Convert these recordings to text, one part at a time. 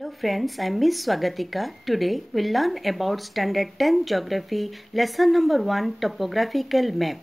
Hello friends, I am Miss Swagatika. Today we'll learn about Standard 10 Geography Lesson number 1 Topographical Map.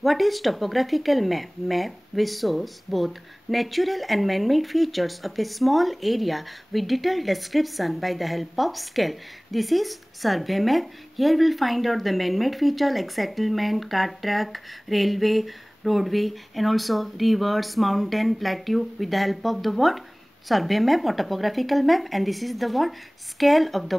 What is topographical map? Map which shows both natural and man-made features of a small area with detailed description by the help of scale. This is survey map. Here we'll find out the man-made feature like settlement, car track, railway, roadway and also rivers, mountain, plateau with the help of the what? Survey map or topographical map and this is the what scale of the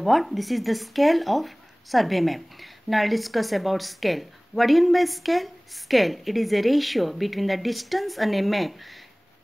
what this is the scale of survey map. Now I'll discuss about scale. What do you mean by scale? Scale. It is a ratio between the distance on a map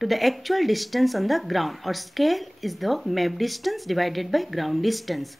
to the actual distance on the ground or scale is the map distance divided by ground distance.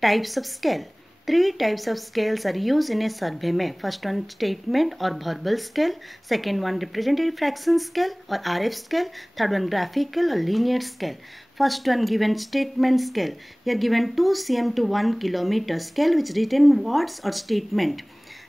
Types of scale Three types of scales are used in a survey map. First one statement or verbal scale. Second one representative fraction scale or RF scale. Third one graphical or linear scale. First one given statement scale. Here given 2 cm to 1 kilometer scale which written words or statement.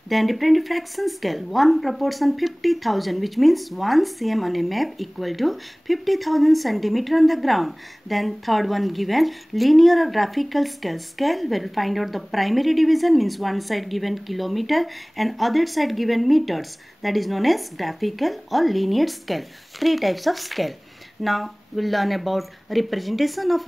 Then representative fraction scale 1 proportion 50,000 which means 1 cm on a map equal to 50,000 centimeter on the ground. Then third one given linear or graphical scale. Scale we find out the primary division means one side given kilometer and other side given meters. That is known as graphical or linear scale. Three types of scale. Now we'll learn about representation of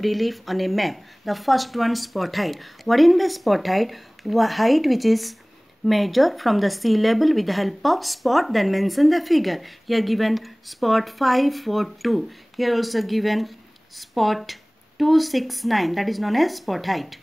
relief on a map. The first one spot height. What in by spot height? Height which is measure from the sea level with the help of spot then mention the figure. Here given spot 542 here also given spot 269 that is known as spot height.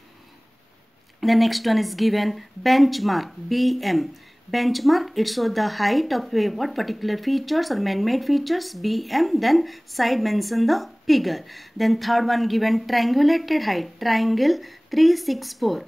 The next one is given benchmark bm benchmark it shows the height of a what particular features or man-made features bm then side mention the figure. Then third one given triangulated height triangle 364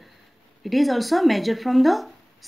it is also measured from the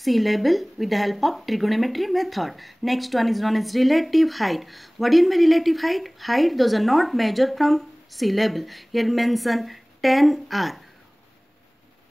level with the help of trigonometry method. Next one is known as relative height. What do you mean relative height? Height those are not measured from level. Here mention 10 r.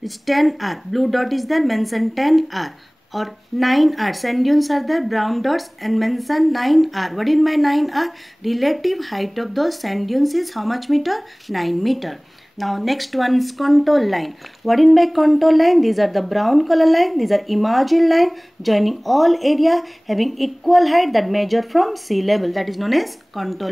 It's 10 r. Blue dot is there mention 10 r or 9 r. Sand dunes are there brown dots and mention 9 r. What do you mean by 9 r? Relative height of those sand dunes is how much meter? 9 meter. Now next one is contour line. What in by contour line? These are the brown color line. These are imagined line joining all area having equal height that measure from sea level. That is known as contour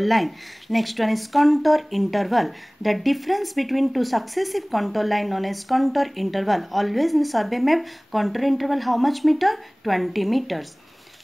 line. Next one is contour interval. The difference between two successive contour line known as contour interval. Always in survey map contour interval how much meter? 20 meters.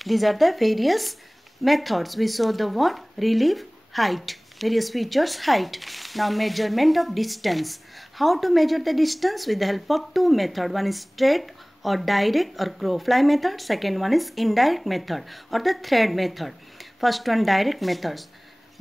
These are the various methods. We saw the what? Relief height various features height. Now measurement of distance. How to measure the distance? With the help of two method one is straight or direct or crow fly method. Second one is indirect method or the thread method. First one direct methods.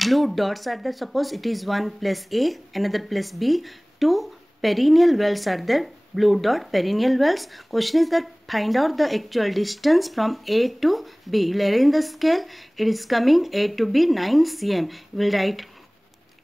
Blue dots are there. Suppose it is one place a another place b. Two perennial wells are there. Blue dot perennial wells. Question is that find out the actual distance from A to B. We'll arrange the scale. It is coming A to B 9 cm. We'll write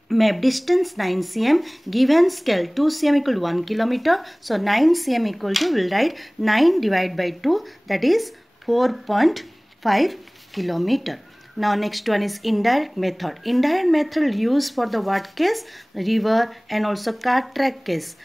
map distance 9 cm. Given scale 2 cm equal to 1 kilometer. So 9 cm equal to we'll write 9 divided by 2 that is 4.5 kilometer. Now next one is indirect method. Indirect method used for the what case? River and also cart track case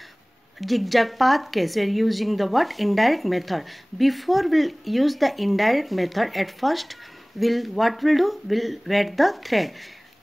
zigzag path case we are using the what? Indirect method. Before we'll use the indirect method at first we'll what we'll do? We'll wet the thread.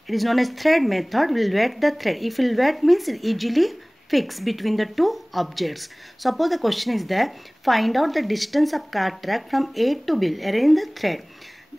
It is known as thread method. We'll wet the thread. If we'll wet means it easily fix between the two objects. Suppose the question is there. Find out the distance of cart track from a to b. Arrange the thread.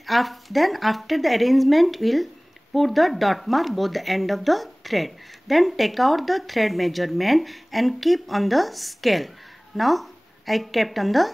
After, then after the arrangement we'll put the dot mark both the end of the thread. Then take out the thread measurement and keep on the scale. Now I kept on the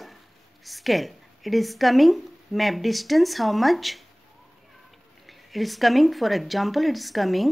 scale. It is coming map distance how much? It is coming for example it is coming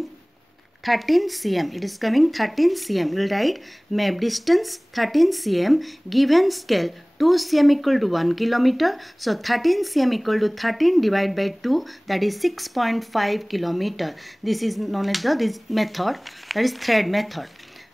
13 cm. It is coming 13 cm. We will write map distance 13 cm given scale 2 cm equal to 1 kilometer. So 13 cm equal to 13 divided by 2 that is 6.5 kilometer. This is known as the this method that is thread method.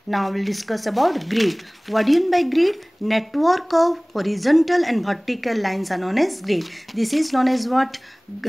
Now we'll discuss about grid. What do you mean by grid? Network of horizontal and vertical lines are known as grid. This is known as what?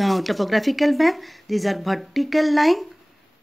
Uh, topographical map. These are vertical line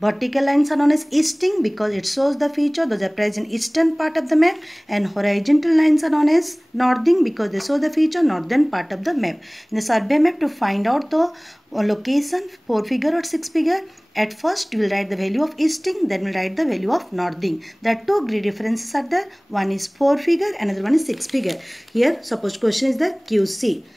Vertical lines are known as easting because it shows the feature those are present eastern part of the map and horizontal lines are known as northing because they show the feature northern part of the map. In the survey map to find out the uh, location 4 figure or 6 figure at first we will write the value of easting then we'll write the value of northing. There are two grid differences are there one is 4 figure another one is 6 figure. Here suppose question is the QC.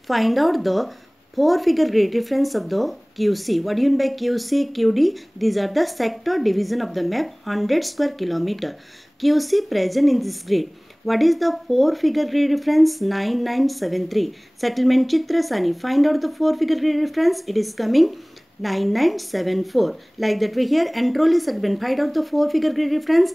Find out the 4 figure grid difference of the QC. What do you mean by QC, QD? These are the sector division of the map 100 square kilometer. QC present in this grid. What is the 4 figure grid reference? 9973. Settlement Chitrasani. Find out the 4 figure grid reference. It is coming 9974. Like that way here Entroli segment. Find out the 4 figure grid reference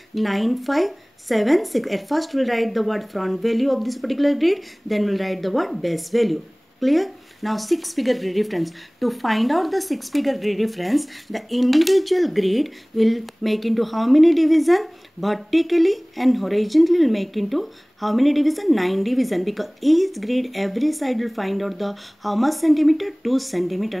9576. At first we'll write the word front value of this particular grid. Then we'll write the word base value. Clear? Now six figure grid difference. To find out the six figure grid difference, the individual grid will make into how many division? Vertically and horizontally will make into how many division? 9 division because each grid every side will find out the how much centimeter? 2 centimeter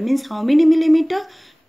means how many millimeter?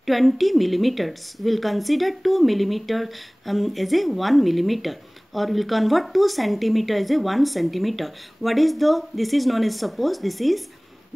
20 millimeters. We'll consider 2 millimeter um, as a 1 millimeter or we'll convert 2 centimeter as a 1 centimeter. What is the, this is known as suppose this is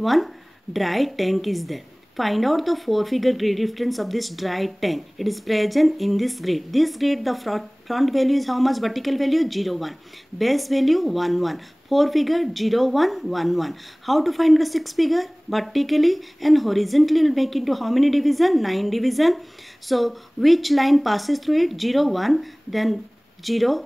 one dry tank is there. Find out the four figure grid difference of this dry tank. It is present in this grid. This grid the front, value is how much vertical value 0 1. Base value 1 1. 4 figure 0 1 1 1. How to find the 6 figure? Vertically and horizontally will make into how many division? 9 division. So which line passes through it? 0 1 then 0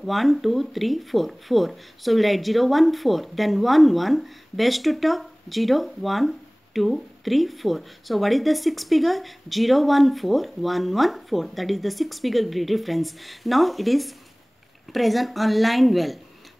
1 2 3 4 4. So we'll write 0 1 4 then 1 1 base to top 0 1 2, 3, 4. So what is the 6 figure? 0, 1, 4, 1, 1, 4. That is the 6 figure grid reference. Now it is present on line well.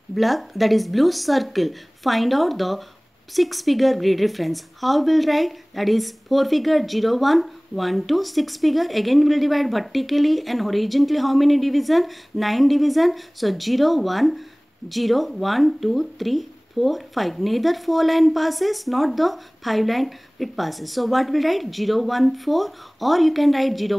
Black that is blue circle. Find out the 6 figure grid reference. How will write? That is 4 figure 0, 1, 1 to 6 figure. Again we will divide vertically and horizontally how many division? 9 division. So 0, 1, 0, 1, 2, 3, 4, 5. Neither 4 line passes, not the 5 line it passes. So what we write? 0, 1, 4 or you can write 0,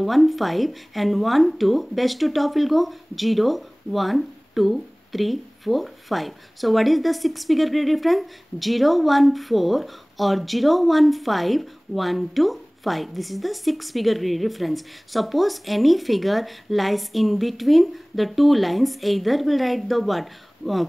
1, 5 and 1, 2. Best to top will go 0, 1, 2, 3, 4, 5. So what is the 6 figure grid difference? 0, 1, 4 or 0, 1, 5, 1, 2, 5. This is the 6 figure grid difference. Suppose any figure lies in between the two lines, either will write the what? Uh,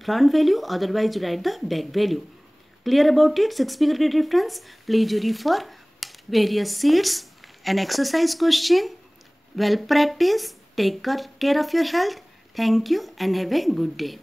front value otherwise you write the back value. Clear about it? Six figure grid difference. Please you refer various sheets an exercise question. Well practice take care of your health. Thank you and have a good day